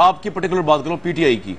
आपकी पर्टिकुलर बात करूँ पीटीआई की।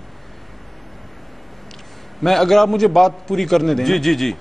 मैं अगर आप मुझे बात पूरी करने दें जी जी जी।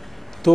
तो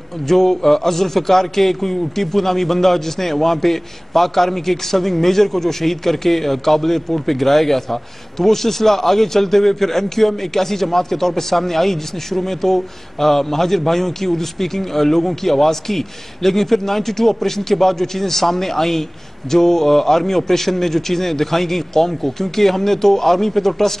जो अजुल्फ़िकार के कोई टीपू नामी बंदा जिसने वहाँ पे पाक आर्मी के एक सर्विंग मेजर को जो शहीद करके काबुल एयरपोर्ट पे गिराया गया था तो वो सिलसिला आगे चलते हुए फिर एम क्यू एम एक ऐसी जमात के तौर पे सामने आई जिसने शुरू में तो महाजिर भाइयों की उर्दू स्पीकिंग लोगों की आवाज़ की लेकिन फिर नाइन्टी टू ऑपरेशन के बाद जो चीज़ें सामने आई जो आर्मी ऑपरेशन में जो चीज़ें दिखाई गई कौम को, क्योंकि हमने तो आर्मी पे तो ट्रस्ट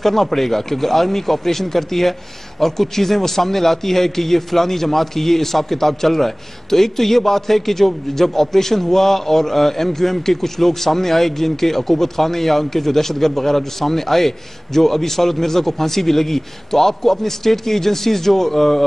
करना पड़ेगा कि अगर आर्मी को ऑपरेशन करती है और कुछ चीज़ें वो सामने लाती है कि ये फलानी जमात की ये हिसाब किताब चल रहा है। तो एक तो ये बात है कि जो, जब ऑपरेशन हुआ और एम क्यू एम के कुछ लोग सामने आए, जिनके अकूबत खाने या उनके जो दहशत गर्द वगैरह जो सामने आए, जो अभी सौलत मिर्ज़ा को फांसी भी लगी तो आपको अपने स्टेट की एजेंसीज जो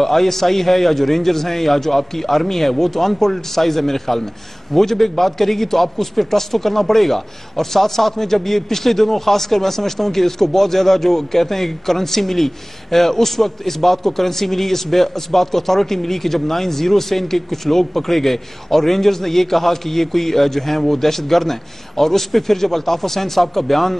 आई एस आई है या जो रेंजर्स हैं या जो आपकी आर्मी है, वो तो अनपोलिटिसाइज है मेरे ख्याल में। वो जब एक बात करेगी तो आपको उस पर ट्रस्ट तो करना पड़ेगा। और साथ साथ में जब ये पिछले दिनों खासकर मैं समझता हूँ कि इसको बहुत ज़्यादा जो कहते हैं करेंसी मिली उस वक्त इस बात को करेंसी मिली इस, इस बात को अथॉरिटी मिली कि जब नाइन ज़ीरो से इनके कुछ लोग पकड़े गए और रेंजर्स ने ये कहा कि ये कोई जो है वो दहशत गर्द हैं। और उस पर फिर जब अल्ताफ़ हुसैन साहब का बयान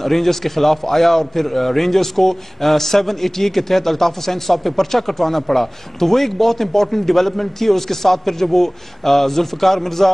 रेंजर्स के खिलाफ आया और फिर रेंजर्स को सेवन एटी ए के तहत अल्ताफ़ हुसैन साहब पर पर्चा कटवाना पड़ा तो वो एक बहुत इंपॉर्टेंट डेवलपमेंट थी और उसके साथ फिर जब वो जुल्फ़िकार मिर्ज़ा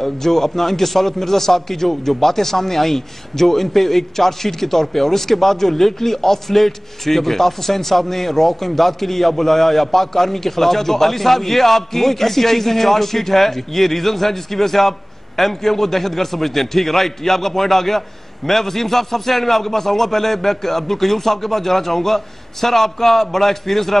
जो अपना इनके सहूलत मिर्ज़ा साहब की जो जो बातें सामने आई जो इन पे एक चार्जशीट के तौर पर और उसके बाद जो लेटली ऑफ़ लेट जब अल्ताफ़ हुसैन साहब ने रॉ को इमदाद के लिए या बुलाया या पाक आर्मी के खिलाफ अच्छा, तो अली साहब ये आपकी चार्जशीट है ये रीजन है जिसकी वजह से आप एम क्यू एम को दहशतगर्द समझते हैं। ठीक है राइट ये आपका पॉइंट आ गया। मैं वसीम साहब सबसे एंड में आपके पास आऊँगा। पहले मैं अब्दुल कयूब साहब के पास जाना चाहूँगा। सर आपका बड़ा एक्सपीरियंस रहा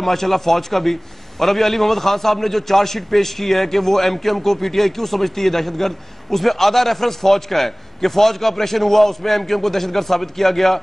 माशाल्लाह फौज का भी। और अभी अली मोहम्मद खान साहब ने जो चार्जशीट पेश की है कि वो एम क्यू एम को पीटीआई क्यों समझती है दहशतगर्द? उसमें आधा रेफरेंस फौज का है कि फौज का ऑपरेशन हुआ, उसमें एम क्यू एम को दहशतगर्द साबित किया गया।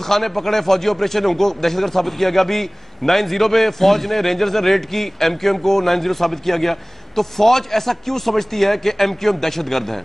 खान ने पकड़े, फौजी ऑपरेशन उनको दहशतगर्द साबित किया गया। अभी नाइन ज़ीरो पे फौज ने रेंजर्स ने रेड की एम क्यू एम को नाइन ज़ीरो साबित किया गया। तो फौज ऐसा क्यों समझती है कि एम क्यू एम दहशतगर्द है?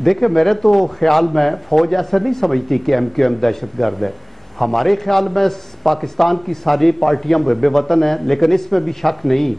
देखिए, मेरे तो ख्याल में फौज ऐसा नहीं समझती कि एम क्यू एम दहशतगर्द है। हमारे ख्याल में पाकिस्तान की सारी पार्टियाँ बेवतन हैं, लेकिन इसमें भी शक नहीं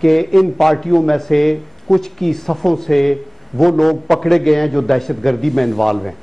कि इन पार्टियों में से कुछ की सफ़ों से वो लोग पकड़े गए हैं जो दहशत गर्दी में इन्वॉल्व हैं।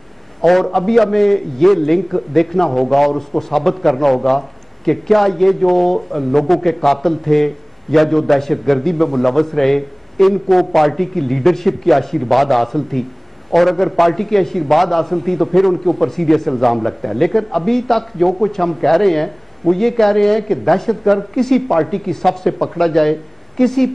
और अभी हमें ये लिंक देखना होगा और उसको साबित करना होगा कि क्या ये जो लोगों के कातल थे या जो दहशत गर्दी में मुलवस रहे, इनको पार्टी की लीडरशिप की आशीर्वाद हासिल थी। और अगर पार्टी के आशीर्वाद हासिल थी तो फिर उनके ऊपर सीरियस इल्ज़ाम लगता है। लेकिन अभी तक जो कुछ हम कह रहे हैं वो ये कह रहे हैं कि दहशत गर्द किसी पार्टी की सबसे पकड़ा जाए किसी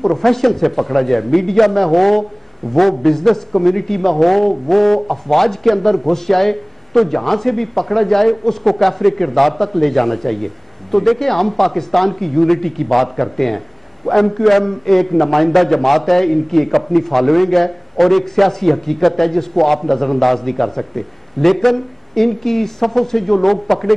प्रोफेशन से पकड़ा जाए। मीडिया में हो वो बिज़नेस कम्युनिटी में हो वो अफवाज के अंदर घुस जाए तो जहाँ से भी पकड़ा जाए उसको कैफरे किरदार तक ले जाना चाहिए। तो देखें हम पाकिस्तान की यूनिटी की बात करते हैं। एम क्यू एम एक नुमाइंदा जमात है, इनकी एक अपनी फॉलोइंग है और एक सियासी हकीकत है जिसको आप नज़रअंदाज नहीं कर सकते। लेकिन इनकी सफ़ों से जो लोग पकड़े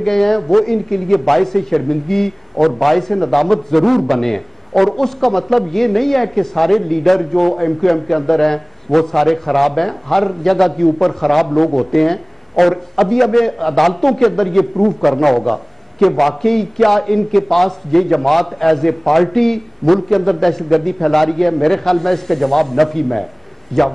गए हैं, वो इनके लिए बायस शर्मिंदगी और बायस नदामत ज़रूर बने हैं। और उसका मतलब ये नहीं है कि सारे लीडर जो एम क्यू एम के अंदर हैं, वो सारे खराब हैं। हर जगह के ऊपर खराब लोग होते हैं और अभी हमें अदालतों के अंदर ये प्रूव करना होगा। कि वाकई क्या इनके पास ये जमात एज ए पार्टी मुल्क के अंदर दहशत गर्दी फैला रही है? मेरे ख्याल में इसका जवाब नफी में या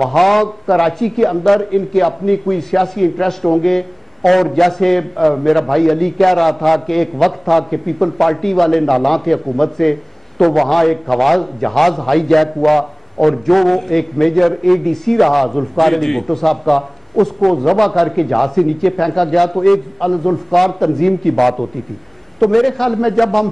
वहाँ कराची के अंदर इनके अपनी कोई सियासी इंटरेस्ट होंगे? और जैसे आ, मेरा भाई अली कह रहा था कि एक वक्त था कि पीपल पार्टी वाले नाला थे हुकूमत से तो वहाँ एक हवाज जहाज़ हाई जैक हुआ और जो वो एक मेजर एडीसी रहा जुल्फकार अली भुट्टो साहब का उसको जबा करके जहाज़ से नीचे फेंका गया तो एक जुल्फकार तंजीम की बात होती थी। तो मेरे ख्याल में जब हम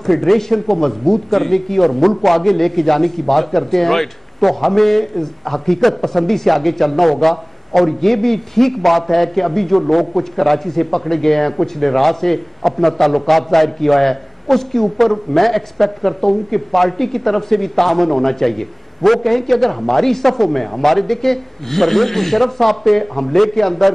फेडरेशन को मज़बूत करने की और मुल्क को आगे लेके जाने की बात करते हैं तो हमें हकीकत पसंदी से आगे चलना होगा। और ये भी ठीक बात है कि अभी जो लोग कुछ कराची से पकड़े गए हैं कुछ ने राह से अपना ताल्लुक ज़ाहिर किया है उसके ऊपर मैं एक्सपेक्ट करता हूँ कि पार्टी की तरफ़ से भी तामन होना चाहिए। वो कहें कि अगर हमारी सफों में हमारे देखे परवेज मुशरफ साहब पे हमले के अंदर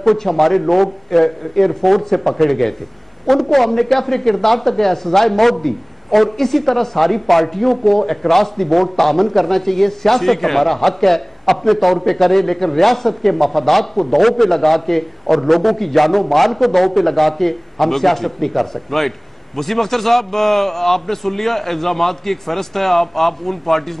कुछ हमारे लोग एयरफोर्स से पकड़ गए थे। उनको हमने कैफरे किरदार तक गया सजाए मौत दी? और इसी तरह सारी पार्टियों को अक्रॉस द बोर्ड तामन करना चाहिए। सियासत हमारा हक है अपने तौर पे करे लेकिन रियासत के मफादात को दो पे लगा के और लोगों की जानो माल को दो पे लगा के हम सियासत नहीं कर सकते। राइट वसीम अख्तर साहब आपने सुन लिया इल्ज़ाम की एक फहरस्त है। आप आप उन पार्टीज़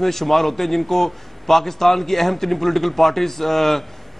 में शुमार होते हैं जिनको पाकिस्तान की अहम तरीन पोलिटिकल पार्टीज़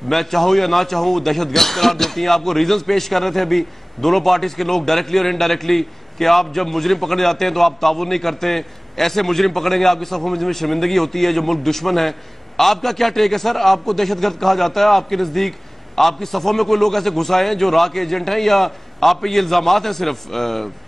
मैं चाहूँ या ना चाहूँ दहशतगर्द करार देती हैं। आपको रीजन पेश कर रहे थे अभी। दोनों पार्टीज़ के लोग डायरेक्टली और इनडायरेक्टली कि आप जब मुजरिम पकड़े जाते हैं तो आप ताउन नहीं करते। ऐसे मुजरिम पकड़ेंगे, आपकी सफों में जिनमें शर्मिंदगी होती है, जो मुल्क दुश्मन है। आपका क्या टेक है, सर? आपको दहशतगर्द कहा जाता है? आपके नज़दीक, आपकी सफों में कोई लोग ऐसे घुसाए हैं जो रा के एजेंट हैं या आप पे ये इल्ज़ाम हैं सिर्फ़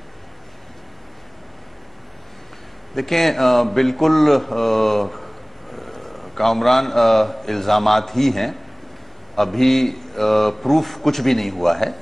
देखें बिल्कुल कामरान इल्ज़ाम ही हैं। अभी प्रूफ कुछ भी नहीं हुआ है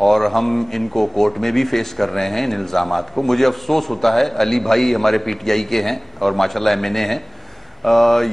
और हम इनको कोर्ट में भी फेस कर रहे हैं इन इल्ज़ाम को। मुझे अफसोस होता है अली भाई हमारे पीटीआई के हैं और माशाल्लाह एमएनए हैं।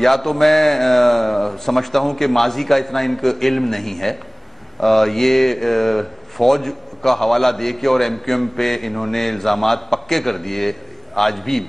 या तो मैं आ, समझता हूँ कि माजी का इतना इनको इल्म नहीं है। आ, ये आ, फौज का हवाला दे के और एम क्यू एम पे इन्होंने इल्ज़ाम पक्के कर दिए आज भी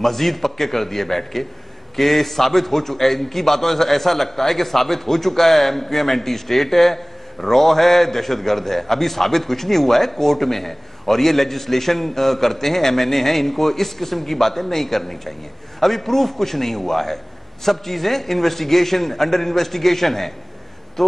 मजीद पक्के कर दिए बैठ के, कि साबित हो चुका है इनकी बातों से ऐसा लगता है कि साबित हो चुका है एमक्यूएम एंटी स्टेट है, रॉ है, दहशतगर्द है। अभी साबित कुछ नहीं हुआ है, कोर्ट में है। और ये लेजिस्लेशन करते हैं एमएनए हैं, इनको इस किस्म की बातें नहीं करनी चाहिए। अभी प्रूफ कुछ नहीं हुआ है। सब चीज़ें इन्वेस्टिगेशन, अंडर इन्वेस्टिगेशन है। तो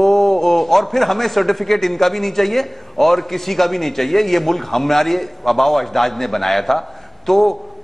और फिर हमें सर्टिफिकेट इनका भी नहीं चाहिए, और किसी का भी नहीं चाहिए। ये मुल्क हमारे अबाव अजदाज ने बनाया था। तो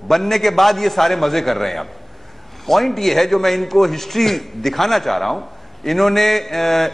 बनने के बाद ये सारे मज़े कर रहे हैं अब। पॉइंट ये है जो मैं इनको हिस्ट्री दिखाना चाह रहा हूँ इन्होंने आ,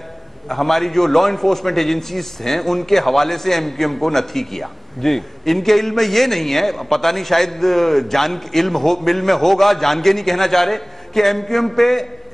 हमारी जो लॉ इन्फोर्समेंट एजेंसीज हैं उनके हवाले से एमक्यूएम को नथी किया। जी। इनके इल्म में ये नहीं है पता नहीं शायद जान इल्म हो मिल में होगा जान के नहीं कहना चाह रहे कि एमक्यूएम पे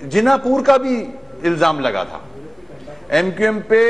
जिनापुर का भी इल्ज़ाम लगा था। एमक्यूएम पे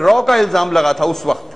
रॉ का इल्ज़ाम लगा था उस वक्त।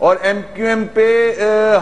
और एमक्यूएम पे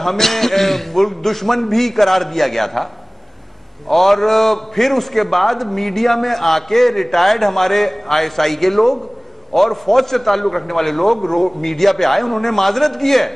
हमें दुश्मन भी करार दिया गया था। और फिर उसके बाद मीडिया में आके रिटायर्ड हमारे आईएसआई के लोग और फौज से ताल्लुक रखने वाले लोग मीडिया पे आए। उन्होंने माजरत की है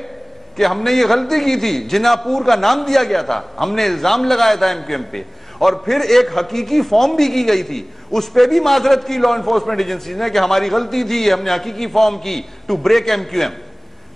कि हमने ये गलती की थी। जिनापुर का नाम दिया गया था। हमने इल्ज़ाम लगाया था एमक्यूएम पे। और फिर एक हकीकी फॉर्म भी की गई थी। उस पर भी माजरत की लॉ इन्फोर्समेंट एजेंसी ने कि हमारी गलती थी, हमने हकीकी फॉर्म की टू ब्रेक एमक्यूएम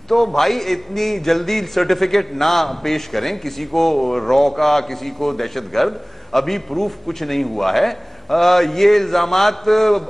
तो भाई इतनी जल्दी सर्टिफिकेट ना पेश करें। किसी को रॉ का किसी को दहशतगर्द अभी प्रूफ कुछ नहीं हुआ है। आ, ये इल्ज़ाम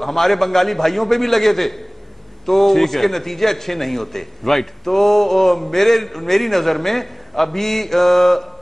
हमारे बंगाली भाइयों पे भी लगे थे। तो उसके नतीजे अच्छे नहीं होते। राइट तो मेरे मेरी नज़र में अभी आ,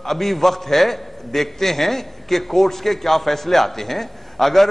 अभी वक्त है। देखते हैं कि कोर्ट्स के क्या फैसले आते हैं। अगर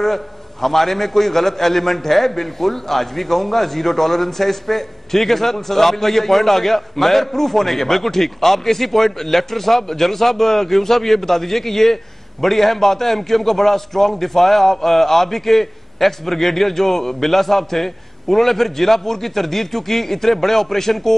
हमारे में कोई गलत एलिमेंट है बिल्कुल आज भी कहूँगा ज़ीरो टॉलरेंस है इस पे। ठीक है सर आपका ये पॉइंट आ गया। मैं प्रूफ होने के बिल्कुल ठीक। आपके इसी पॉइंट लेफ्टर साहब जनरल साहब क्यूम साहब ये बता दीजिए कि ये बड़ी अहम बात है एमक्यूएम का बड़ा स्ट्रॉन्ग दिफा है आप, आप ही के एक्स ब्रिगेडियर जो बिल्ला साहब थे उन्होंने फिर जिलापुर की तरदीद क्यों की? इतने बड़े ऑपरेशन को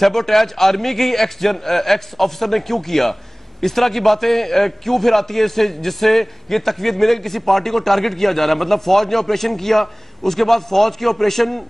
सेबोटैच आर्मी की एक्स एक्स ऑफिसर ने क्यों किया? इस तरह की बातें क्यों फिर आती है इससे जिससे ये तकवीत मिले किसी पार्टी को टारगेट किया जा रहा है? मतलब फौज ने ऑपरेशन किया उसके बाद फौज के ऑपरेशन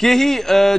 के ही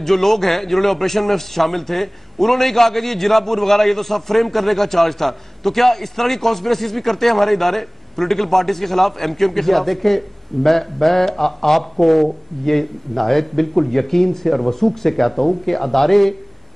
जो लोग हैं जिन्होंने ऑपरेशन में शामिल थे उन्होंने ही कहा कि जी जिनापुर वगैरह ये तो सब फ्रेम करने का चार्ज था। तो क्या इस तरह की कॉन्स्पिरसीज भी करते हैं हमारे इदारे पोलिटिकल पार्टीज़ के खिलाफ एमक्यूएम के खिलाफ? देखिए मैं मैं आ, आपको ये नायत बिल्कुल यकीन से और वसूख से कहता हूँ कि अदारे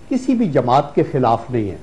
किसी भी जमात के खिलाफ नहीं है।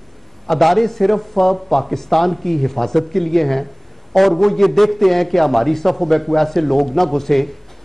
अदारे सिर्फ़ पाकिस्तान की हिफाजत के लिए हैं और वो ये देखते हैं कि हमारी सफ़ों में कोई ऐसे लोग ना घुसे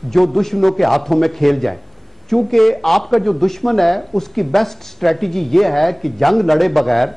जो दुश्मनों के हाथों में खेल जाएँ। क्योंकि आपका जो दुश्मन है उसकी बेस्ट स्ट्रेटजी ये है कि जंग लड़े बगैर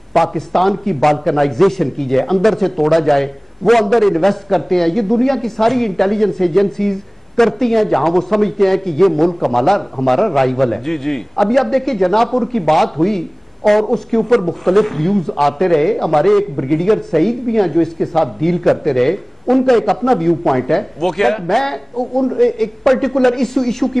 पाकिस्तान की बालकनाइजेशन की जाए अंदर से तोड़ा जाए वो अंदर इन्वेस्ट करते हैं। ये दुनिया की सारी इंटेलिजेंस एजेंसीज करती हैं जहाँ वो समझते हैं कि ये मुल्क हमारा हमारा राइवल है। जी जी। अभी आप देखिए जनापुर की बात हुई और उसके ऊपर मुख्तलिफ़ व्यूज़ आते रहे। हमारे एक ब्रिगेडियर सईद भी हैं जो इसके साथ डील करते रहे। उनका एक अपना व्यू पॉइंट है। वो क्या है? मैं उन एक पर्टिकुलर इशू इशू की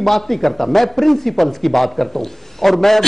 बात नहीं करता। मैं प्रिंसिपल्स की बात करता हूँ। और मैं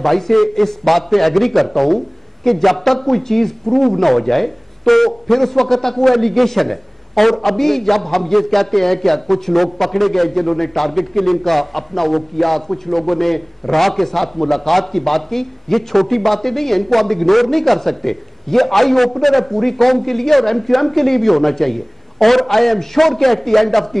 भाई से इस बात पे एग्री करता हूँ कि जब तक कोई चीज़ प्रूव ना हो जाए तो फिर उस वक्त तक वो एलिगेशन है। और अभी जब हम ये कहते हैं कि कुछ लोग पकड़े गए जिन्होंने टारगेट किलिंग का अपना वो किया कुछ लोगों ने राह के साथ मुलाकात की बात की ये छोटी बातें नहीं है इनको हम इग्नोर नहीं कर सकते। ये आई ओपनर है पूरी कौम के लिए और एमक्यूएम के लिए भी होना चाहिए। और आई एम श्योर के at the end of the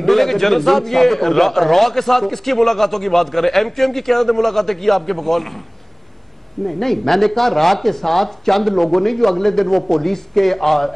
day general साहब ये रॉ के साथ तो, किसकी मुलाकातों की बात करें? एमक्यूएम की क्या मुलाकातें की आपके बकौल? नहीं नहीं मैंने कहा रा के साथ चंद लोगों ने जो अगले दिन वो पुलिस के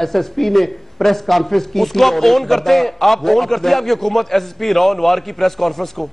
एसएसपी ने प्रेस कॉन्फ्रेंस की उसको आप ओन करते हैं? आप ओन करते हैं आपकी हुकूमत एसएसपी राव अनवार की प्रेस कॉन्फ्रेंस को?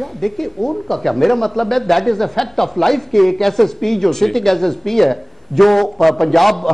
या देखिए उनका क्या? मेरा मतलब है that is the fact of life के एक एसएसपी जो सिटिंग एसएसपी है जो पंजाब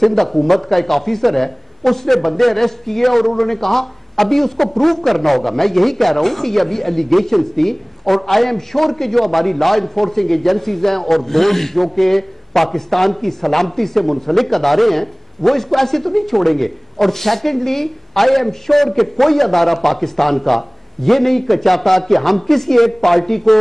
सिंध हुकूमत का एक ऑफिसर है उसने बंदे अरेस्ट किए और उन्होंने कहा अभी उसको प्रूव करना होगा। मैं यही कह रहा हूँ कि ये अभी एलिगेशन थी और आई एम श्योर कि जो हमारी लॉ इन्फोर्सिंग एजेंसीज हैं और दोस्त जो कि पाकिस्तान की सलामती से मुंसलिक अदारे हैं वो इसको ऐसे तो नहीं छोड़ेंगे। और सेकेंडली आई एम श्योर कि कोई अदारा पाकिस्तान का ये नहीं चाहता कि हम किसी एक पार्टी को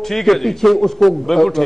के पीछे उसको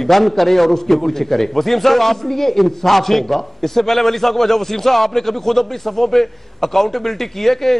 गन करें और उसके पीछे करें। वसीम साहब तो आप इसलिए इंसाफ होगा। इससे पहले वली साहब को बजाओ वसीम साहब आपने कभी खुद अपनी सफों पे अकाउंटेबिलिटी की है कि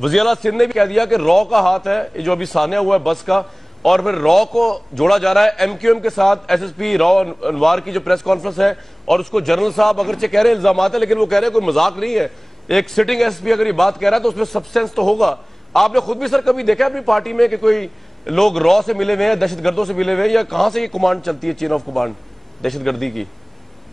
वज़ीर सिंध ने भी कह दिया कि रॉ का हाथ है जो अभी सानिया हुआ है बस का और फिर रॉ को जोड़ा जा रहा है एमक्यूएम के साथ एसएसपी रॉ अनवार की जो प्रेस कॉन्फ्रेंस है, और उसको जनरल साहब अगर कह रहे हैं, इल्ज़ाम है, लेकिन वो कह रहे हैं कोई मज़ाक नहीं है। एक सिटिंग एसपी अगर ये बात कह रहा है तो उसमें सब्सटेंस तो होगा। आपने खुद भी सर कभी देखा अपनी पार्टी में कि कोई लोग रॉ से मिले हुए हैं, दहशतगर्दों से मिले हुए हैं, या कहाँ से ये कमांड चलती है चेन ऑफ़ कमांड दहशतगर्दी की?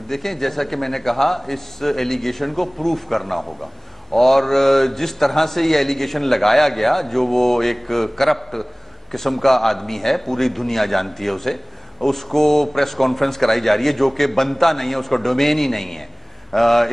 देखें, जैसा कि मैंने कहा, इस एलिगेशन को प्रूफ करना होगा। और जिस तरह से ये एलिगेशन लगाया गया, जो वो एक करप्ट किस्म का आदमी है, पूरी दुनिया जानती है उसे, उसको प्रेस कॉन्फ्रेंस कराई जा रही है, जो कि बनता नहीं है, उसका डोमेन ही नहीं है।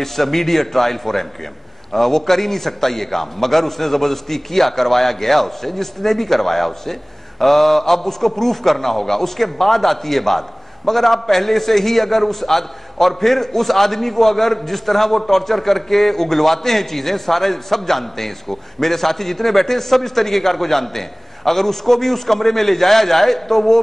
It's media trial for M Q M वो कर ही नहीं सकता ये काम, मगर उसने ज़बरदस्ती किया, करवाया गया उससे, जिसने भी करवाया उससे। अब उसको प्रूफ करना होगा, उसके बाद आती है बात। मगर आप पहले से ही अगर उस आद, और फिर उस आदमी को अगर जिस तरह वो टॉर्चर करके उगलवाते हैं चीज़ें सारे सब जानते हैं इसको। मेरे साथी जितने बैठे सब इस तरीके कार को जानते हैं। अगर उसको भी उस कमरे में ले जाया जाए तो वो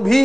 भी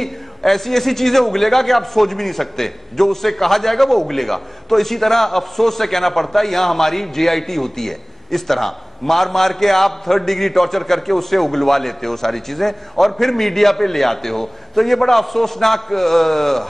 ऐसी ऐसी चीज़ें उगलेगा कि आप सोच भी नहीं सकते। जो उससे कहा जाएगा वो उगलेगा। तो इसी तरह अफसोस से कहना पड़ता है यहाँ हमारी जेआईटी होती है। इस तरह। मार मार के आप थर्ड डिग्री टॉर्चर करके उससे उगलवा लेते हो सारी चीज़ें और फिर मीडिया पे ले आते हो। तो ये बड़ा अफसोसनाक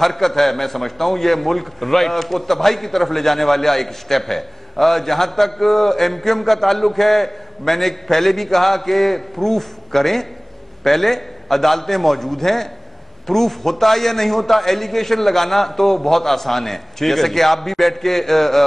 हरकत है मैं समझता हूँ। ये मुल्क right. को तबाही की तरफ़ ले जाने वाला एक स्टेप है। जहाँ तक एमक्यूएम का ताल्लुक है मैंने पहले भी कहा कि प्रूफ करें। पहले अदालतें मौजूद हैं। प्रूफ होता या नहीं होता एलिगेशन लगाना तो बहुत आसान है। जैसे कि आप भी बैठ के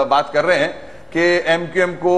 बात कर रहे हैं। कि एमक्यूएम को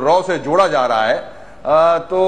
रॉ से जोड़ा जा रहा है तो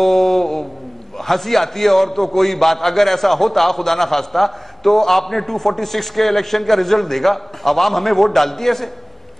हँसी आती है और तो कोई बात अगर ऐसा होता खुदा ना खास्ता तो आपने 246 के इलेक्शन का रिज़ल्ट देगा अवाम हमें वोट डालती है ऐसे?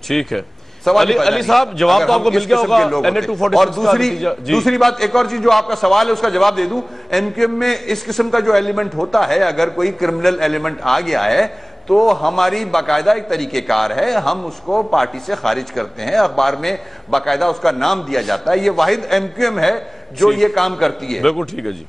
ठीक है। अली, अली साहब जवाब तो आपको मिल गया होगा और दूसरी दूसरी बात एक और चीज़ जो आपका सवाल है उसका जवाब दे दूँ। एमक्यूएम में इस किस्म का जो एलिमेंट होता है अगर कोई क्रिमिनल एलिमेंट आ गया है तो हमारी बाकायदा एक तरीकेकार है हम उसको पार्टी से खारिज करते हैं अखबार में बाकायदा उसका नाम दिया जाता है। ये वाहिद एमक्यूएम है जो ये काम करती है। बिल्कुल ठीक है जी।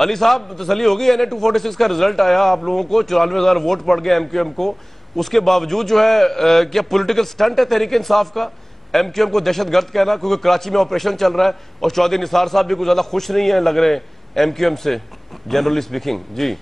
अली साहब तसली होगी N A two forty six का रिज़ल्ट आया आप लोगों को चौरानवे हज़ार वोट पड़ गए एमक्यूएम को। उसके बावजूद जो है क्या पॉलिटिकल स्टंट है तहरीक इंसाफ का? एमक्यूएम को दहशत गर्द कहना क्योंकि कराची में ऑपरेशन चल रहा है और चौधरी निसार साहब भी कुछ ज़्यादा खुश नहीं है लग रहे हैं एमक्यूएम से जनरली स्पीकिंग जी।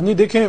नहीं देखें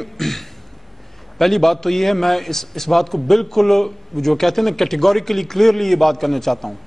पहली बात तो ये है मैं इस इस बात को बिल्कुल जो कहते हैं ना कैटेगोरिकली क्लियरली ये बात करना चाहता हूँ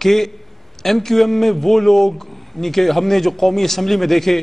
कि एम क्यू एम में वो लोग नहीं कि हमने जो कौमी असम्बली में देखे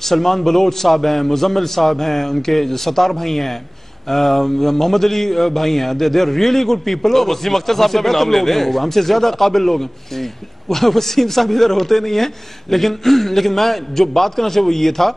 सलमान बलोच साहब हैं मुजम्मिल साहब हैं उनके जो सतार भाई हैं मोहम्मद अली भाई हैं they are really good people Wasim Akhtar साहब का भी नाम ले हमसे ज़्यादा काबिल लोग हैं। वसीम साहब इधर होते नहीं हैं लेकिन लेकिन मैं जो बात करना चाहिए वो ये था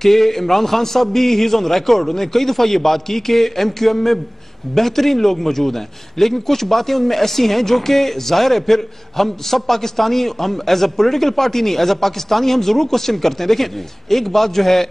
कि इमरान खान साहब भी ही इज़ ऑन रिकॉर्ड उन्होंने कई दफ़ा ये बात की कि एम क्यू एम में बेहतरीन लोग मौजूद हैं। लेकिन कुछ बातें उनमें ऐसी हैं जो कि ज़ाहिर है फिर हम सब पाकिस्तानी हम एज अ पोलिटिकल पार्टी नहीं एज अ पाकिस्तानी हम ज़रूर क्वेश्चन करते हैं। देखें एक बात जो है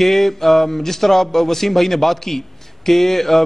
कि जिस तरह वसीम भाई ने बात की कि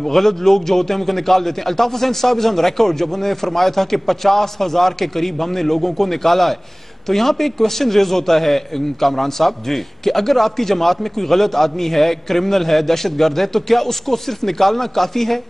गलत लोग जो होते हैं उनको निकाल देते हैं। अल्ताफ हुसैन साहब इज़ ऑन रिकॉर्ड जब उन्होंने फरमाया था कि पचास हज़ार के करीब हमने लोगों को निकाला है तो यहाँ पे एक क्वेश्चन रेज होता है कामरान साहब जी। कि अगर आपकी जमात में कोई गलत आदमी है क्रिमिनल है दहशत गर्द है तो क्या उसको सिर्फ़ निकालना काफ़ी है?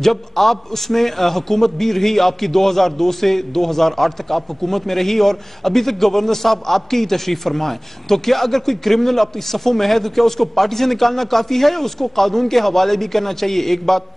जब आप उसमें हुकूमत भी रही, आपकी 2002 से 2008 तक आप हुकूमत में रही और अभी तक गवर्नर साहब आपकी ही तशरीफ़ फरमाए तो क्या अगर कोई क्रिमिनल अपनी सफ़ों में है तो क्या उसको पार्टी से निकालना काफ़ी है या उसको कानून के हवाले भी करना चाहिए? एक बात।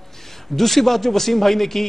दूसरी बात जो वसीम भाई ने की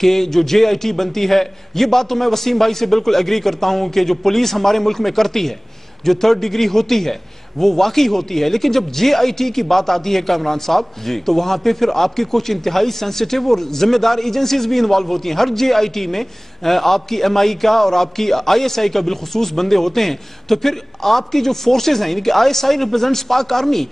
कि जो जे आई टी बनती है, ये बात तो मैं वसीम भाई से बिल्कुल एग्री करता हूँ कि जो पुलिस हमारे मुल्क में करती है, जो थर्ड डिग्री होती है वो वाकई होती है। लेकिन जब जे आई टी की बात आती है कामरान साहब तो वहाँ पे फिर आपकी कुछ इंतहाई सेंसिटिव और जिम्मेदार एजेंसीज भी इन्वॉल्व होती हैं। हर जे में आपकी एमआई का और आपकी आईएसआई का बिलखसूस बंदे होते हैं। तो फिर आपकी जो फोर्सेज हैं यानी कि I S I represents Pak army.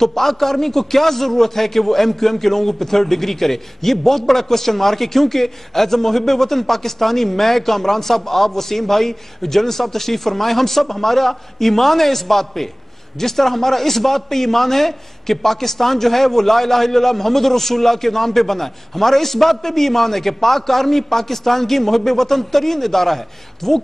तो पाक आर्मी को क्या ज़रूरत है कि वो एम क्यू एम के लोगों को थर्ड डिग्री करे? ये बहुत बड़ा क्वेश्चन मार्क है क्योंकि एज अ मुहिब वतन पाकिस्तानी मैं कामरान साहब आप वसीम भाई जनरल साहब तशरीफ़ फरमाए हम सब हमारा ईमान है इस बात पे। जिस तरह हमारा इस बात पे ईमान है कि पाकिस्तान जो है वो ला इला मोहम्मद रसूलुल्लाह के नाम पे बना है। हमारा इस बात पे भी ईमान है कि पाक आर्मी पाकिस्तान की मुहब वतन तरीन इदारा है। तो वो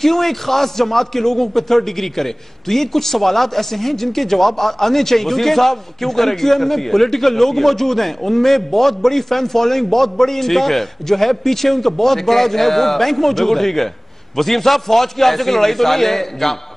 क्यों एक खास जमात के लोगों पे थर्ड डिग्री करे? तो ये कुछ सवाल ऐसे हैं जिनके जवाब आने चाहिए क्योंकि क्यों में पोलिटिकल लोग मौजूद हैं। उनमें बहुत बड़ी फ़ैन फॉलोइंग बहुत बड़ी इनका जो है पीछे उनका बहुत बड़ा जो है वो बैंक मौजूद है। वसीम साहब फौज की आपसे लड़ाई तो नहीं है?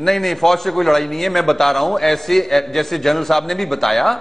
नहीं नहीं, फौज से कोई लड़ाई नहीं है, मैं बता रहा हूँ, ऐसे जैसे जनरल साहब ने भी बताया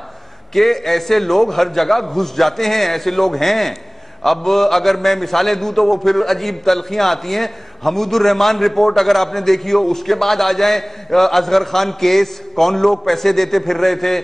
कि ऐसे लोग हर जगह घुस जाते हैं, ऐसे लोग हैं। अब अगर मैं मिसालें दूँ तो वो फिर अजीब तलखियाँ आती हैं। हमूदुर रहमान रिपोर्ट अगर आपने देखी हो, उसके बाद आ जाए असगर खान केस, कौन लोग पैसे देते फिर रहे थे।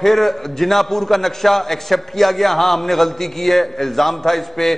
फिर जिनापुर का नक्शा एक्सेप्ट किया गया हाँ हमने गलती की है, इल्ज़ाम था इस पे।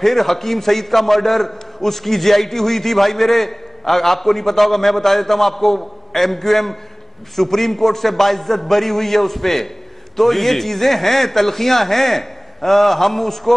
फिर हकीम सईद का मर्डर, उसकी जेआईटी हुई थी भाई मेरे आपको नहीं पता होगा मैं बता देता हूँ आपको एमक्यूएम सुप्रीम कोर्ट से बाइज्जत बरी हुई है उस पर तो ये चीज़ें हैं तलखियाँ हैं आ, हम उसको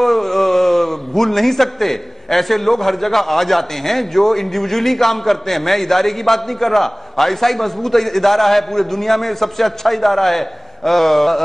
भूल नहीं सकते। ऐसे लोग हर जगह आ जाते हैं जो इंडिविजुअली काम करते हैं। मैं इदारे की बात नहीं कर रहा ऐसा ही मज़बूत इदारा है पूरे दुनिया में सबसे अच्छा इदारा है आ,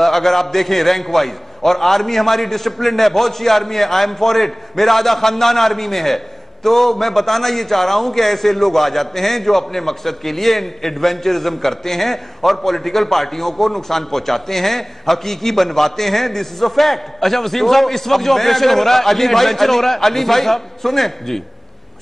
अगर आप देखें रैंक वाइज और आर्मी हमारी डिसिप्लिन है बहुत सी आर्मी है आई एम फॉर इट मेरा आधा खानदान आर्मी में है। तो मैं बताना ये चाह रहा हूँ कि ऐसे लोग आ जाते हैं जो अपने मकसद के लिए एडवेंचरिज्म करते हैं और पॉलिटिकल पार्टियों को नुकसान पहुंचाते हैं हकीकी बनवाते हैं दिस इज़ अ फैक्ट अच्छा वसीम तो साहब इस वक्त जो ऑपरेशन हो रहा है अली भाई हो रहा है अली भाई सुने। जी।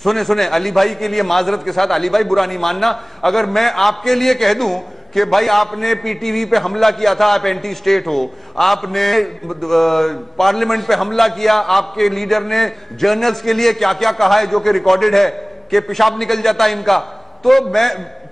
सुने सुने अली भाई के लिए माजरत के साथ अली भाई बुरा नहीं मानना। अगर मैं आपके लिए कह दूँ कि भाई आपने पीटीवी पे हमला किया था, आप एंटी स्टेट हो। आपने पार्लियामेंट पे हमला किया, आपके लीडर ने जर्नल्स के लिए क्या क्या कहा है जो कि रिकॉर्डेड है कि पेशाब निकल जाता है इनका। तो मैं,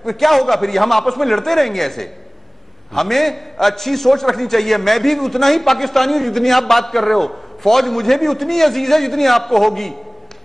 क्या होगा फिर? हम आपस में लड़ते रहेंगे ऐसे। हमें अच्छी सोच रखनी चाहिए। मैं भी उतना ही पाकिस्तानी हूँ जितनी आप बात कर रहे हो। फौज मुझे भी उतनी अज़ीज़ है जितनी आपको होगी।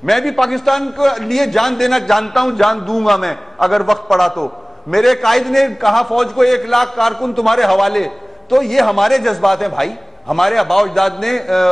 मैं भी पाकिस्तान के लिए जान देना जानता हूँ, जान दूँगा मैं, अगर वक्त पड़ा तो। मेरे कायद ने कहा, फौज को एक लाख कारकुन तुम्हारे हवाले। तो ये हमारे जज्बात हैं भाई। हमारे अजदाद ने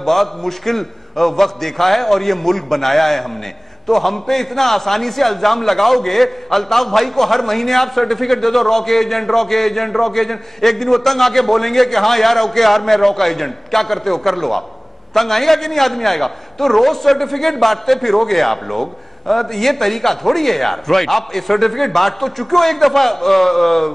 बहुत मुश्किल वक्त देखा है और ये मुल्क बनाया है हमने। तो हम पे इतना आसानी से अल्जाम लगाओगे, अल्ताफ भाई को हर महीने आप सर्टिफिकेट दे दो रॉ के एजेंट रॉ के एजेंट रॉ के एजेंट एक दिन वो तंग आके बोलेंगे कि हाँ यार ओके यार, मैं रॉ का एजेंट क्या करते हो? कर लो आप। तंग आएगा कि नहीं? आदमी आएगा। तो रोज सर्टिफिकेट बांटते फिरोगे आप लोग। तो ये तरीका थोड़ी है यार। Right. आप सर्टिफिकेट बांट तो चुके हो एक दफ़ा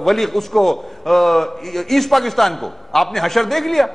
वली उसको ईस्ट पाकिस्तान को। आपने हशर देख लिया।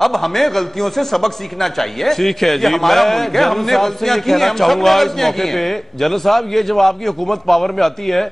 अब हमें गलतियों से सबक सीखना चाहिए ठीक है जी हमारा मुल्क है हमने गलतियाँ की हैं चाहूँगा इस मौके पे। जनरल साहब ये जब आपकी हुकूमत पावर में आती है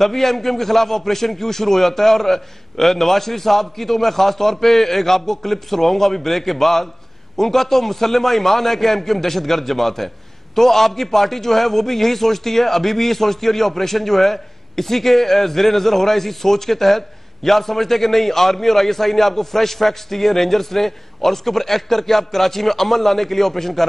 तभी एमक्यूएम के खिलाफ ऑपरेशन क्यों शुरू हो जाता है? और नवाज़ शरीफ साहब की तो मैं खास तौर पे एक आपको क्लिप सुनवाऊँगा अभी ब्रेक के बाद। उनका तो मुसलमा ईमान है कि एमक्यूएम दहशतगर्द जमात है। तो आपकी पार्टी जो है वो भी यही सोचती है अभी भी ये सोचती है और ये ऑपरेशन जो है इसी के जेरे नज़र हो रहा है इसी सोच के तहत। या आप समझते हैं कि नहीं आर्मी और आईएसआई ने आपको फ्रेश फैक्ट्स दिए रेंजर्स ने और उसके ऊपर एक्ट करके आप कराची में अमन लाने के लिए ऑपरेशन कर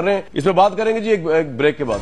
रहे हैं। इसमें बात करेंगे जी एक, एक ब्रेक के बाद।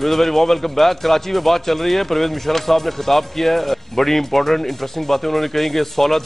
वेरी वेलकम बैक कराची में बात चल रही है। परवेज मुशरफ साहब ने खिताब किया है। बड़ी इंपॉर्टेंट इंटरेस्टिंग बातें उन्होंने कही कि सोलत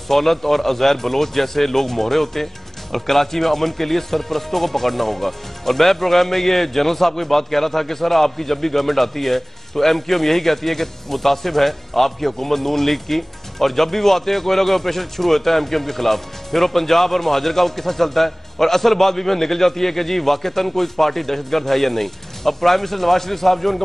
सोलत और अजैर बलोच जैसे लोग मोहरे होते हैं। और कराची में अमन के लिए सरप्रस्तों को पकड़ना होगा। और मैं प्रोग्राम में ये जनरल साहब को बात कह रहा था कि, सर, आपकी जब भी गवर्नमेंट आती है तो एम क्यू एम यही कहती है कि मुतासिब है आपकी हुकूमत नून लीग की। और जब भी वो आते हैं, कोई ना कोई ऑपरेशन शुरू होता है एम क्यू एम के खिलाफ। फिर वो पंजाब और महाजर का किस्सा चलता है। और असल बात भी में निकल जाती है कि जी वाकता कोई पार्टी दहशतगर्द है या नहीं। अब प्राइम मिनिस्टर नवाज़ शरीफ साहब जो उनके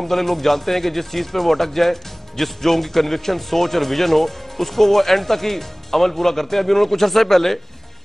मतलब लोग जानते हैं कि जिस चीज़ पर वो अटक जाए, जिस जो उनकी कन्विक्शन सोच और विजन हो, उसको वो एंड तक ही अमल पूरा करते हैं। अभी उन्होंने कुछ अर्से पहले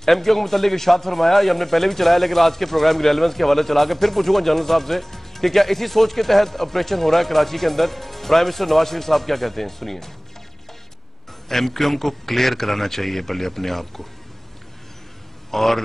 एम क्यू के मुतलिक इर्शाद फरमाया, ये हमने पहले भी चलाया, लेकिन आज के प्रोग्राम की रेलिवेंस के हवाले चला के फिर पूछूँगा जनरल साहब से कि क्या इसी सोच के तहत ऑपरेशन हो रहा है कराची के अंदर? प्राइम मिनिस्टर नवाज़ शरीफ साहब क्या कहते हैं? सुनिए। एमक्यूएम को क्लियर कराना चाहिए पहले अपने आप को। और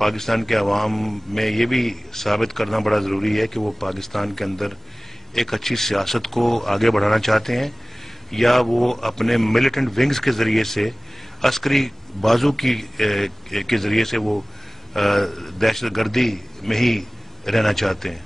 पाकिस्तान के अवाम में ये भी साबित करना बड़ा ज़रूरी है कि वो पाकिस्तान के अंदर एक अच्छी सियासत को आगे बढ़ाना चाहते हैं या वो अपने मिलिटेंट विंग्स के ज़रिए से अस्करी बाजू की के ज़रिए से वो दहशत गर्दी में ही रहना चाहते हैं।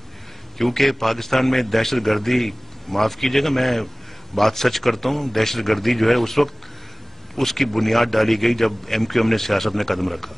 क्योंकि पाकिस्तान में दहशत गर्दी माफ़ कीजिएगा मैं बात सच करता हूँ दहशत गर्दी जो है उस वक्त उसकी बुनियाद डाली गई जब एम क्यू एम ने सियासत में कदम रखा।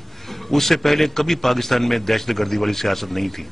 उससे पहले कभी पाकिस्तान में दहशत गर्दी वाली सियासत नहीं थी।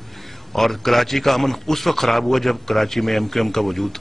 और कराची का अमन उस वक्त खराब हुआ जब कराची में एम क्यू एम का वजूद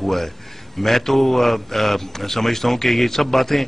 हुआ है। मैं तो आ, आ, समझता हूँ कि ये सब बातें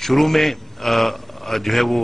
शुरू में जो है वो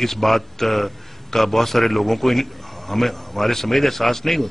इस बात का बहुत सारे लोगों को हमें, हमारे समेत एहसास नहीं हुआ,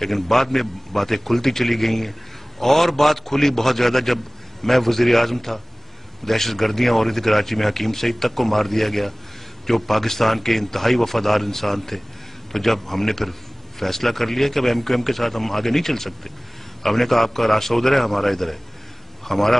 लेकिन बाद में बातें खुलती चली गई हैं। और बात खुली बहुत ज़्यादा जब मैं वज़ीर आज़म था, दहशत गर्दियाँ थी कराची में हकीम सईद तक को मार दिया गया, जो पाकिस्तान के इंतहाई वफादार इंसान थे। तो जब हमने फिर फैसला कर लिया कि अब एम क्यू एम के साथ हम आगे नहीं चल सकते, हमने कहा, आपका रास्ता उधर है हमारा इधर है। हमारा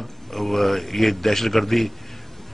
ये दहशत गर्दी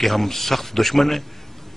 के हम सख्त दुश्मन है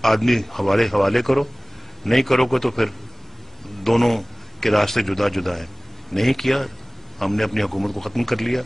आदमी हवाले हवाले करो नहीं करोगे तो फिर दोनों के रास्ते जुदा जुदा है। नहीं किया हमने अपनी हुकूमत को खत्म कर लिया।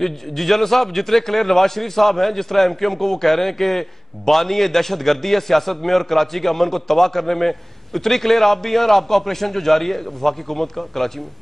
जी जनरल साहब जितने क्लियर नवाज़ शरीफ साहब हैं जिस तरह एमक्यूएम को वो कह रहे हैं कि बानी दहशत गर्दी है सियासत में और कराची के अमन को तबाह करने में इतनी क्लियर आप भी हैं और आपका ऑपरेशन जो जारी है वफाकी हुकूमत का कराची में?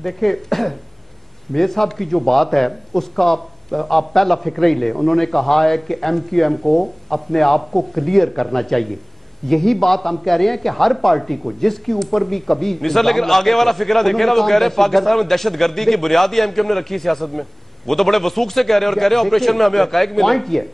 देखिए मेरे साहब की जो बात है उसका आप पहला फ़िक्र ही ले। उन्होंने कहा है कि एम क्यू एम को अपने आप को क्लियर करना चाहिए। यही बात हम कह रहे हैं कि हर पार्टी को जिसके ऊपर भी कभी सर लेकिन आगे वाला फ़िक्र देखे ना वो कह रहे हैं पाकिस्तान में दहशत गर्दी की बुनियादी एमक्यूएम ने रखी सियासत में। वो तो बड़े वसूख से कह रहे हैं और कह रहे हैं ऑपरेशन में हमें हकायक पॉइंट ये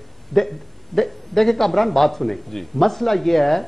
देखिए कामरान बात सुने। मसला ये है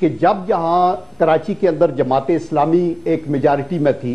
कि जब यहाँ कराची के अंदर जमात इस्लामी एक मेजॉरिटी में थी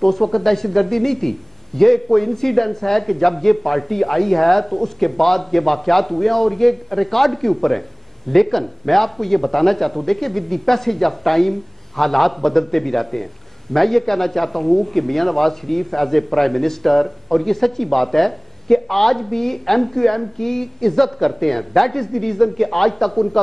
तो उस वक्त दहशत गर्दी नहीं थी। ये कोई इंसिडेंस है कि जब ये पार्टी आई है तो उसके बाद ये वाकयात हुए हैं और ये रिकॉर्ड के ऊपर है। लेकिन मैं आपको ये बताना चाहता हूँ, देखिए with the passage of time हालात बदलते भी रहते हैं। मैं ये कहना चाहता हूँ कि मियाँ Nawaz Sharif as a prime minister और ये सच्ची बात है कि आज भी एम क्यू एम की इज़्ज़त करते हैं। दैट इज़ द रीजन कि आज तक उनका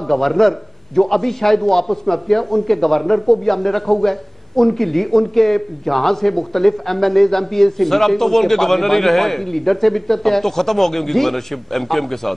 गवर्नर जो अभी शायद वो आपस में अपने उनके गवर्नर को भी हमने रखा हुआ है। उनकी ली, उनके जहाँ से मुख्तलिफ़ M N A M P A से सर अब तो वो उनके गवर्नर ही रहे। लीडर से मिलते हैं। तो खत्म हो गई उनकी गवर्नरशिप एमक्यूएम के साथ।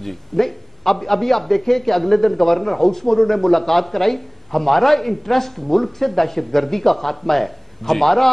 जी। नहीं अब अभी आप देखें कि अगले दिन गवर्नर हाउस में उन्होंने मुलाकात कराई। हमारा इंटरेस्ट मुल्क से दहशत गर्दी का खात्मा है। हमारा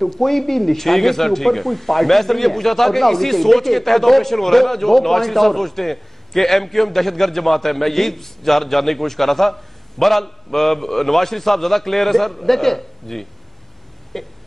तो कोई भी निशान के ऊपर कोई पार्टी मैं सर ये पूछा था कि इसी सोच के तहत ऑपरेशन हो रहा है ना जो नवाज़ शरीफ साहब सोचते हैं कि एमक्यूएम दहशतगर्द जमात है। मैं यही जानने की कोशिश कर रहा था। बहरहाल नवाज़ शरीफ साहब ज़्यादा क्लियर है सर। देखिए जी।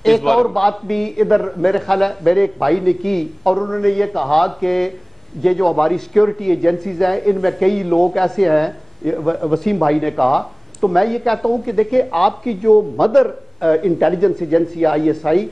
एक और बात भी इधर मेरे ख्याल है मेरे एक भाई ने की और उन्होंने ये कहा कि ये जो हमारी सिक्योरिटी एजेंसीज हैं इनमें कई लोग ऐसे हैं वसीम भाई ने कहा। तो मैं ये कहता हूँ कि देखिए आपकी जो मदर इंटेलिजेंस एजेंसी आईएसआई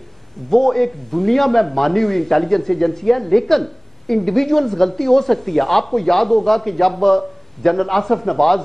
वो एक दुनिया में मानी हुई इंटेलिजेंस एजेंसी है लेकिन इंडिविजुअल्स गलती हो सकती है। आपको याद होगा कि जब जनरल आसफ नवाज़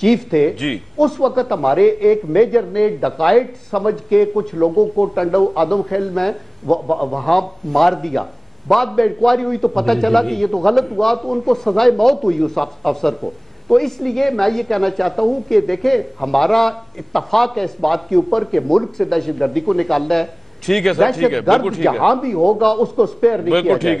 चीफ थे। जी। उस वक्त हमारे एक मेजर ने डकाइट समझ के कुछ लोगों को टंडो आदम खेल में वहाँ मार दिया। बाद में इंक्वायरी हुई तो पता चला कि ये तो गलत हुआ तो उनको सजाए मौत हुई उस अफसर को। तो इसलिए मैं ये कहना चाहता हूँ कि देखे हमारा इतफाक है इस बात के ऊपर कि मुल्क से दहशत गर्दी को निकालना है। ठीक है सर ठीक है जहाँ भी होगा उसको स्पेयर नहीं बिल्कुल ठीक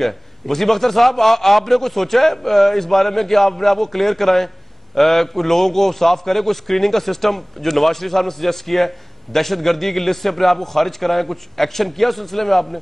है। वसीम अख्तर साहब आपने कुछ सोचा है इस बारे में कि आपने आपको क्लियर कराएँ? कुछ लोगों को साफ़ करें कुछ स्क्रीनिंग का सिस्टम जो नवाज़ शरीफ साहब ने सजेस्ट किया है दहशत गर्दी की लिस्ट से अपने आपको खारिज कराएँ कुछ एक्शन किया सिलसिले में आपने?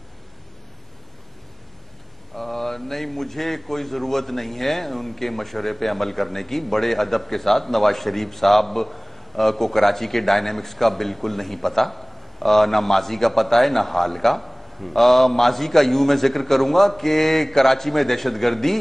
आ, नहीं मुझे कोई ज़रूरत नहीं है उनके मशवरे पे अमल करने की बड़े अदब के साथ नवाज़ शरीफ साहब को कराची के डायनेमिक्स का बिल्कुल नहीं पता आ, ना माजी का पता है ना हाल का। माजी का यूँ मैं ज़िक्र करूँगा कि कराची में दहशत गर्दी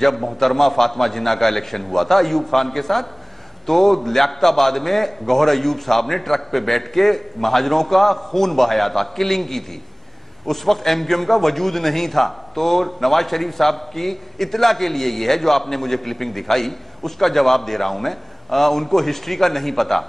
जब मोहतरमा फातिमा जिन्ना का इलेक्शन हुआ था अयूब खान के साथ तो लियाताबाद में गौहर अयूब साहब ने ट्रक पे बैठ के महाजरों का खून बहाया था किलिंग की थी। उस वक्त एमक्यूएम का वजूद नहीं था। तो नवाज़ शरीफ साहब की इतला के लिए ये है जो आपने मुझे क्लिपिंग दिखाई उसका जवाब दे रहा हूँ मैं। आ, उनको हिस्ट्री का नहीं पता।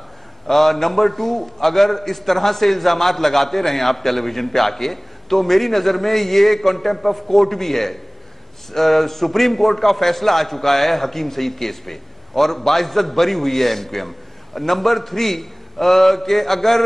नंबर टू अगर इस तरह से इल्ज़ाम लगाते रहे आप टेलीविज़न पे आके तो मेरी नज़र में ये कॉन्टेम्प ऑफ़ कोर्ट भी है। सुप्रीम कोर्ट का फैसला आ चुका है हकीम सईद केस पे, और बाइज्जत बरी हुई है एमक्यूएम नंबर थ्री कि अगर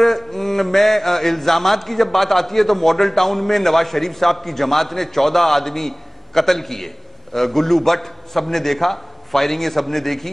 मैं इल्ज़ाम की जब बात आती है तो मॉडल टाउन में नवाज़ शरीफ साहब की जमात ने चौदह आदमी कत्ल किए। गुल्लू भट्ट सबने देखा, फायरिंगें सबने देखी,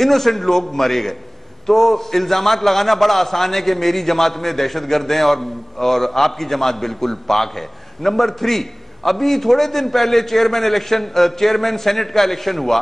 इनोसेंट लोग मरे गए। तो इल्ज़ाम लगाना बड़ा आसान है कि मेरी जमात में दहशत गर्द हैं और और आपकी जमात बिल्कुल पाक है। नंबर थ्री अभी थोड़े दिन पहले चेयरमैन इलेक्शन चेयरमैन सेनेट का इलेक्शन हुआ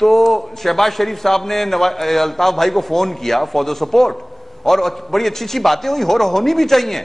तो शहबाज शरीफ साहब ने अल्ताफ भाई को फ़ोन किया फॉर द सपोर्ट और बड़ी अच्छी अच्छी बातें हुई हो होनी भी चाहिए।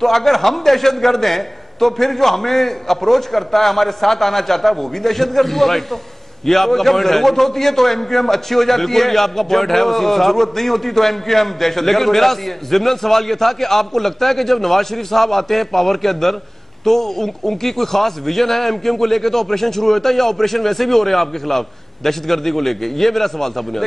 तो अगर हम दहशत गर्द हैं तो फिर जो हमें अप्रोच करता है हमारे साथ आना चाहता है वो भी दहशत गर्द हुआ right. तो। ये आपका तो जब ज़रूरत होती है तो एमक्यूएम अच्छी हो जाती है। ये आपका पॉइंट है ज़रूरत नहीं होती तो एमक्यूएम दहशत लेकिन मेरा जिमनन सवाल ये था कि आपको लगता है कि जब नवाज़ शरीफ साहब आते हैं पावर के अंदर तो उन, उनकी कोई खास विजन है एमक्यूएम को लेकर तो ऑपरेशन शुरू होता है या ऑपरेशन वैसे भी हो रहे हैं आपके खिलाफ दहशतगर्दी को लेकर ये मेरा सवाल था बुनियादी।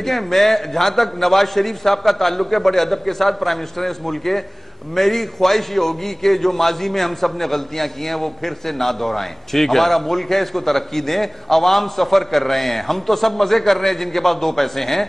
देखिए मैं जहाँ तक नवाज़ शरीफ साहब का ताल्लुक है बड़े अदब के साथ प्राइम मिनिस्टर है इस मुल्क के मेरी ख्वाहिश ये होगी कि जो माजी में हम सबने गलतियाँ की हैं वो फिर से ना दोहराएँ। हमारा मुल्क है इसको तरक्की दें। अवाम सफ़र कर रहे हैं। हम तो सब मज़े कर रहे हैं जिनके पास दो पैसे हैं।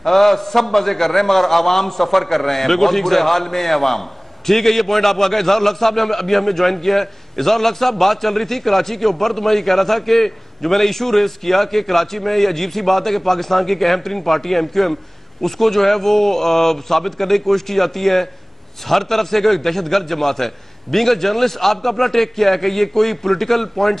आ, सब मज़े कर रहे हैं मगर अवाम सफ़र कर रहे हैं। बहुत बुरे हाल में है अवाम। ठीक है ये पॉइंट आपका गया इजहार लक साहब ने अभी हमें ज्वाइन किया है। इजहार लक साहब बात चल रही थी कराची के ऊपर तो मैं ये कह रहा था कि जो मैंने इशू रेस किया कि कराची में ये अजीब सी बात है कि पाकिस्तान की एक अहम तरीन पार्टी है एमक्यूएम उसको जो है वो आ, साबित करने की कोशिश की जाती है। हर तरफ़ से एक दहशतगर्द जमात है। बींग जर्नलिस्ट आपका अपना टेक किया है कि ये कोई पोलिटिकल पॉइंट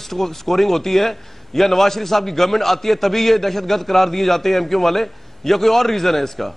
स्कोरिंग होती है या नवाज़ शरीफ साहब की गवर्नमेंट आती है तभी ये दहशतगर्द करार दिए जाते हैं एमक्यू वाले या कोई और रीजन है इसका?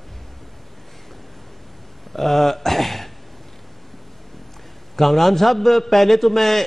कामरान साहब पहले तो मैं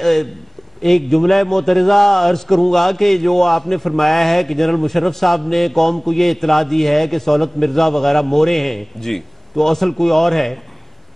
एक जुमला मोतरजा अर्ज़ करूँगा कि जो आपने फरमाया है कि जनरल मुशर्रफ साहब ने कौम को ये इतला दी है कि सौलत मिर्ज़ा वगैरह मोरे हैं। जी। तो असल कोई और है।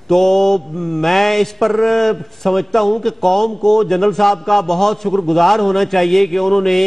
तो मैं इस पर समझता हूँ कि कौम को जनरल साहब का बहुत शुक्रगुजार होना चाहिए कि उन्होंने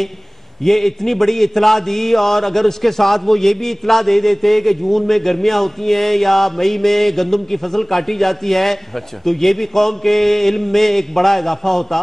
ये इतनी बड़ी इतला दी और अगर उसके साथ वो ये भी इतला दे देते कि जून में गर्मियाँ होती हैं या मई में गंदम की फ़सल काटी जाती है अच्छा। तो ये भी कौम के इल्म में एक बड़ा इजाफा होता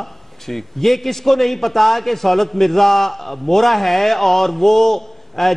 ये किसको नहीं पता कि सौलत मिर्ज़ा मोरा है और वो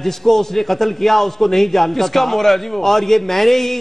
जिसको उसने कत्ल किया उसको नहीं जानता मोरा जी वो? और ये मैंने ही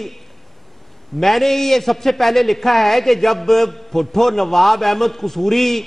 मैंने ये सबसे पहले लिखा है कि जब भुट्टो नवाब अहमद कसूरी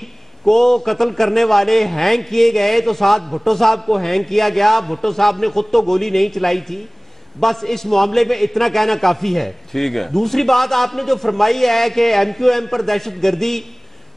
को कत्ल करने वाले हैंग किए गए तो साथ भुट्टो साहब को हैंग किया गया। भुट्टो साहब ने खुद तो गोली नहीं चलाई थी। बस इस मामले में इतना कहना काफ़ी है। ठीक है। दूसरी बात आपने जो फरमाई है कि एम क्यू एम पर दहशत गर्दी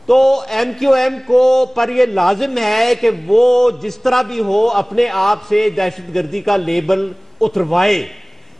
तो एम क्यू एम को पर यह लाजिम है कि वो जिस तरह भी हो अपने आप से दहशत गर्दी का लेबल उतरवाए।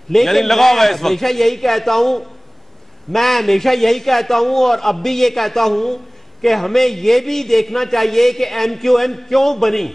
लेकिन हमेशा यही कहता हूँ मैं हमेशा यही कहता हूँ और अब भी ये कहता हूँ कि हमें यह भी देखना चाहिए कि एम क्यू एम क्यों बनी।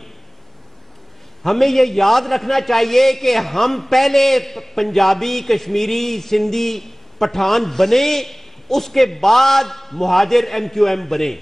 हमें यह याद रखना चाहिए कि हम पहले पंजाबी, कश्मीरी, सिंधी पठान बने, उसके बाद मुहाजिर एम क्यू एम बने।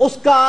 उसका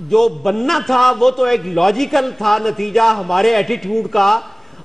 जो बनना था वो तो एक लॉजिकल था नतीजा, हमारे एटीट्यूड का।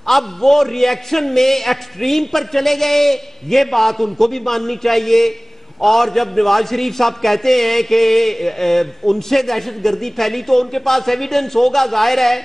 अब वो रिएक्शन में एक्सट्रीम पर चले गए ये बात उनको भी माननी चाहिए। और जब नवाज़ शरीफ साहब कहते हैं कि उनसे दहशत गर्दी फैली तो उनके पास एविडेंस होगा ज़ाहिर है।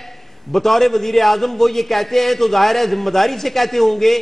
बतौर वज़ीर आज़म वो ये कहते हैं तो ज़ाहिर है ज़िम्मेदारी से कहते होंगे।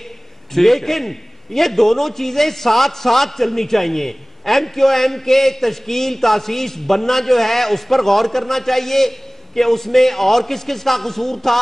लेकिन ये दोनों चीज़ें साथ साथ चलनी चाहिए। एम क्यू एम के तश्कील तासीस बनना जो है उस पर गौर करना चाहिए कि उसमें और किस किस का कसूर था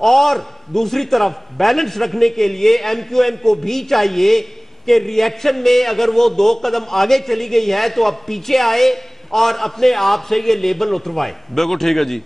और दूसरी तरफ़ बैलेंस रखने के लिए एमक्यूएम को भी चाहिए कि रिएक्शन में अगर वो दो कदम आगे चली गई है तो अब पीछे आए और अपने आप से ये लेबल उतरवाए। बिल्कुल ठीक है जी।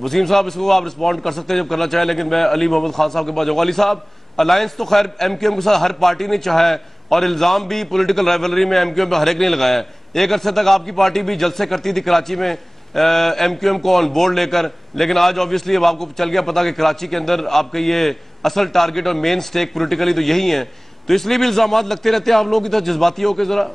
वसीम साहब, इसको आप रिस्पॉन्ड कर सकते हैं जब करना चाहे, लेकिन मैं अली मोहम्मद खान साहब के पास जाऊँगा अली साहब अलायंस तो खैर एमक्यूएम के साथ हर पार्टी ने चाहा है और इल्ज़ाम भी पॉलिटिकल राइवलरी में एमक्यूएम पे हर एक ने लगाया है। एक अरसे तक आपकी पार्टी भी जलसे करती थी कराची में एम क्यू एम को ऑन बोर्ड लेकर लेकिन आज ऑब्वियसली अब आपको चल गया पता कि कराची के अंदर आपके ये असल टारगेट और मेन स्टेक पोलिटिकली तो यही है। तो इसलिए भी इल्ज़ाम लगते रहते हैं आप लोगों की तो जज्बाती होकर जरा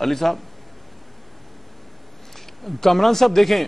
अली साहब। कमरान साहब देखें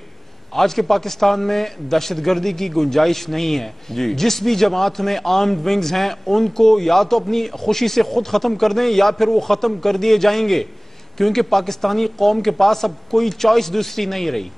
आज के पाकिस्तान में दहशतगर्दी की गुंजाइश नहीं है। जिस भी जमात में आर्म्ड विंग्स हैं उनको या तो अपनी खुशी से खुद खत्म कर दें या फिर वो खत्म कर दिए जाएँगे क्योंकि पाकिस्तानी कौम के पास अब कोई चॉइस दूसरी नहीं रही।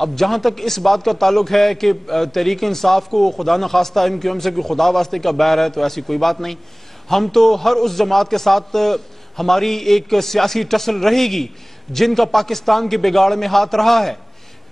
अब जहाँ तक इस बात का ताल्लुक है कि तहरीक इंसाफ को खुदा न खास्ता एम क्यू एम से खुदा वास्ते का बैर है तो ऐसी कोई बात नहीं। हम तो हर उस जमात के साथ हमारी एक सियासी टसल रहेगी, जिनका पाकिस्तान के बिगाड़ में हाथ रहा है,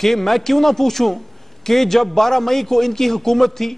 कि मैं क्यों ना पूछूँ कि जब 12 मई को इनकी हुकूमत थी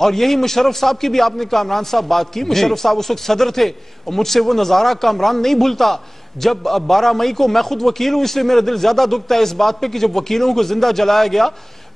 और यही मुशरफ साहब की भी आपने कामरान साहब बात की। मुशरफ साहब उस वक्त सदर थे और मुझसे वो नज़ारा कामरान नहीं भूलता। जब 12 मई को मैं खुद वकील हूँ इसलिए मेरा दिल ज़्यादा दुखता है इस बात पे कि जब वकीलों को ज़िंदा जलाया गया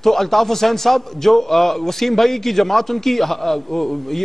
तो अल्ताफ हुसैन साहब जो वसीम भाई की जमात उनकी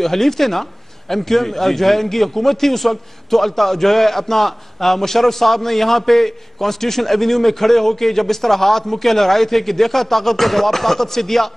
हलीफ थे ना एम क्यू एम जो है इनकी हुकूमत थी उस वक्त तो जो है अपना मुशरफ साहब ने यहाँ पे कॉन्स्टिट्यूशन एवेन्यू में खड़े होकर जब इस तरह हाथ मुक्के लहराए थे कि देखा ताकत का जवाब ताकत से दिया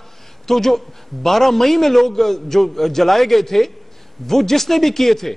तो जो 12 मई में लोग जो जलाए गए थे वो जिसने भी किए थे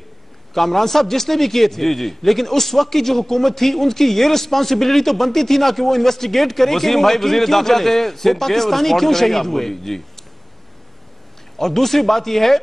कामरान साहब जिसने भी किए थे जी जी। लेकिन उस वक्त की जो हुकूमत थी उनकी ये रिस्पॉन्सिबिलिटी तो बनती थी ना कि वो इन्वेस्टिगेट करें कि वो भाई वज़ीर थे पाकिस्तानी क्यों शहीद हुए? और दूसरी बात यह है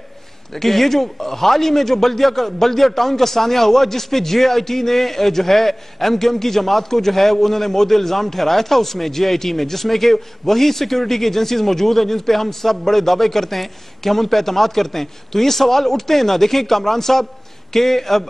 कि ये जो हाल ही में जो बल्दिया का बल्दिया टाउन का सानिया हुआ जिस पे जेआईटी ने जो है एमक्यूएम की जमात को जो है उन्होंने मोदी इल्ज़ाम ठहराया था उसमें जेआईटी में जिसमें कि वही सिक्योरिटी की एजेंसीज मौजूद हैं जिन पे हम सब बड़े दावे करते हैं कि हम उन पर एतमाद करते हैं। तो ये सवाल उठते हैं ना। देखें कामरान साहब कि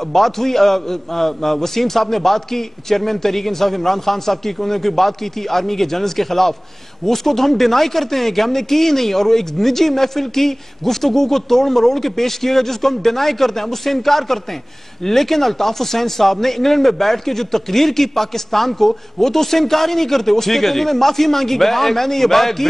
बात हुई आ, आ, आ, वसीम साहब ने बात की चेयरमैन तरीक इंसाफ इमरान खान साहब की उन्होंने कोई बात की थी आर्मी के जनरल्स के खिलाफ वो उसको तो हम डिनाई करते हैं कि हमने की ही नहीं और वो एक निजी महफिल की गुफ्तगु को तोड़ मरोड़ के पेश किया गया जिसको हम डिनाई करते हैं हम उससे इनकार करते हैं। लेकिन अल्ताफ हुसैन साहब ने इंग्लैंड में बैठ के जो तकरीर की पाकिस्तान को वो तो उससे इनकार ही नहीं करते। उसके तो माफ़ी मांगी हाँ मैंने ये बात की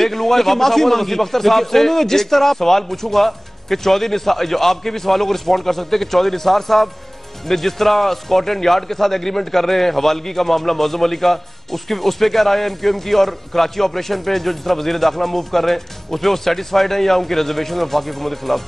माफ़ी मांगी। जिस तरह सवाल पूछूँगा कि चौधरी जो आपके भी सवालों को रिस्पॉन्ड कर सकते हैं कि चौधरी निसार साहब ने जिस तरह स्कॉटलैंड यार्ड के साथ एग्रीमेंट कर रहे हैं, हवालगी का मामला मौजूम अली का, उसके, उस पर क्या राय है एमक्यूएम की और कराची ऑपरेशन पे जो जिस तरह वजी दाखिला मूव कर रहे हैं उस पर वो सेटिस्फाइड है या उनकी रिजर्वेशन और फाकी हुकूमत के खिलाफ?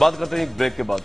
बात करते हैं एक ब्रेक के बाद।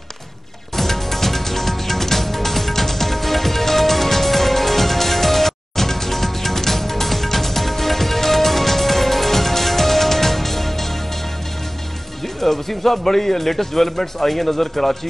वसीम साहब बड़ी लेटेस्ट डेवलपमेंट्स आई हैं नज़र कराची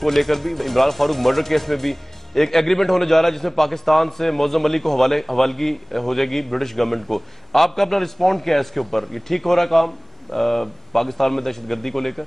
को लेकर भी। इमरान फारूक मर्डर केस में भी एक एग्रीमेंट होने जा रहा है जिसमें पाकिस्तान से मौजम अली को हवाले हवालगी हो जाएगी ब्रिटिश गवर्नमेंट को। आपका अपना रिस्पॉन्ड क्या है इसके ऊपर? ये ठीक हो रहा काम आ, पाकिस्तान में दहशत गर्दी को लेकर?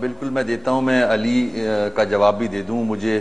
बिल्कुल मैं देता हूँ मैं अली का जवाब भी दे दूँ। मुझे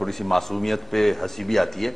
थोड़ी सी मासूमियत पे हँसी भी आती है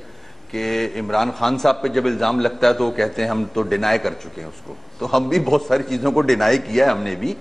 कि इमरान खान साहब पे जब इल्ज़ाम लगता है तो कहते हैं हम तो डिनाई कर चुके हैं उसको। तो हम भी बहुत सारी चीज़ों को डिनाई किया है हमने भी।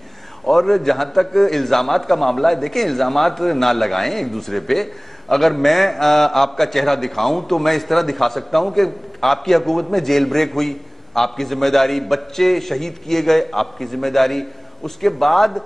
और जहाँ तक इल्ज़ाम का मामला है देखें इल्ज़ाम ना लगाएँ एक दूसरे पे। अगर मैं आपका चेहरा दिखाऊँ तो मैं इस तरह दिखा सकता हूँ कि आपकी हुकूमत में जेल ब्रेक हुई, आपकी ज़िम्मेदारी, बच्चे शहीद किए गए, आपकी ज़िम्मेदारी। उसके बाद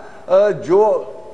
जो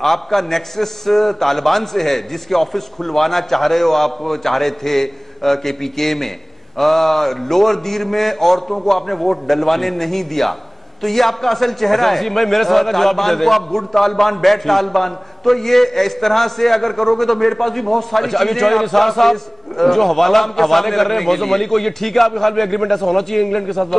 आपका नेक्सस तालिबान से है, जिसके ऑफ़िस खुलवाना चाह रहे हो आप, चाह रहे थे के पी के में लोअर दीर में औरतों को आपने वोट डलवाने नहीं दिया। तो ये आपका असल चेहरा है। मैं मेरे सवाल का जवाब को आप गुड तालिबान बैड तालिबान। तो ये इस तरह से अगर करोगे तो मेरे पास भी बहुत सारी अच्छा, चौधरी साहब जो हवाला हवाले कर रहे हैं मौजूद अली को ये ठीक है आपके ख्याल में एग्रीमेंट ऐसा होना चाहिए इंग्लैंड के साथ तो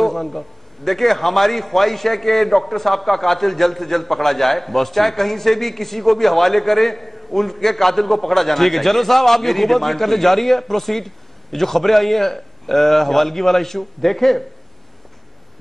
पाकिस्तान का? देखिए हमारी ख्वाहिश है कि डॉक्टर साहब का कातिल जल्द से जल्द पकड़ा जाए। चाहे कहीं से भी किसी को भी हवाले करें उनके कातिल को पकड़ा जाना ठीक है जनरल साहब आप ये हुकूमत करने जा रही है। प्रोसीड जो खबरें आई हैं हवालगी वाला इशू देखे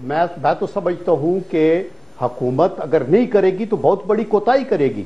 मैं मैं तो समझता हूँ कि हकूमत अगर नहीं करेगी तो बहुत बड़ी कोताही करेगी।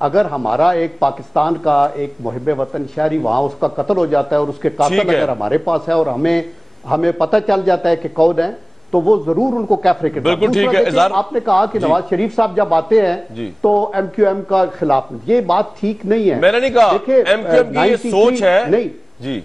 अगर हमारा एक पाकिस्तान का एक मुहब वतन शहरी वहाँ उसका कत्ल हो जाता है और उसके कातिल अगर हमारे पास है और हमें हमें पता चल जाता है कि कौन है तो वो ज़रूर उनको कैफरे के बिल्कुल ठीक है आपने कहा कि नवाज़ शरीफ साहब जब आते हैं तो एम क्यू एम का खिलाफ ये बात ठीक नहीं है। मैंने नहीं कहा। देखिए की सोच है। नहीं। जी।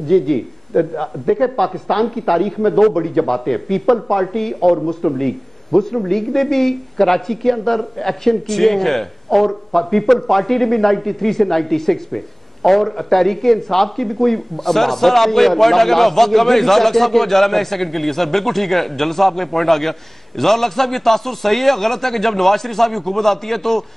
जी जी। देखे पाकिस्तान की तारीख में दो बड़ी जमातें हैं पीपल पार्टी और मुस्लिम लीग। मुस्लिम लीग ने भी कराची के अंदर एक्शन किए हैं है। और पीपल पार्टी ने भी 93 से 96 पे। और तहरीक इंसाफ की भी कोई सर सर आपको एक पॉइंट आ गया वक्त कम है इजहार साहब को जा रहा मैं एक सेकंड के लिए। सर बिल्कुल ठीक है जल साहब एक पॉइंट आ गया। इजहार लक साहब ये तासुर सही है गलत है कि जब नवाज़ शरीफ साहब की हुकूमत आती है तो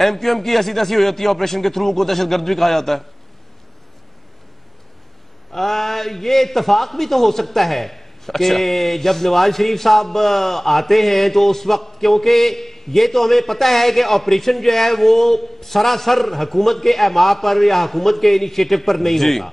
एमक्यूएम की ऐसी तैसी हो जाती है ऑपरेशन के थ्रू उनको दहशतगर्द भी कहा जाता है। आ, ये इतफाक भी तो हो सकता है अच्छा। कि जब नवाज़ शरीफ साहब आते हैं तो उस वक्त क्योंकि ये तो हमें पता है कि ऑपरेशन जो है वो सरासर हुकूमत के एमा पर या हुकूमत के इनिशिएटिव पर नहीं होगा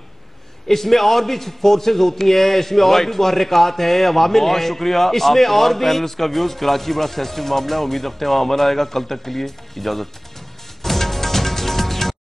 इसमें और भी फोर्सेस होती हैं इसमें और भी मुहर्रिकात हैं अवामिल हैं। शुक्रिया। इसमें और भी का व्यूज़ कराची बड़ा सेंसिटिव मामला है। उम्मीद रखते हैं वहाँ अमल आएगा कल तक के लिए इजाज़त।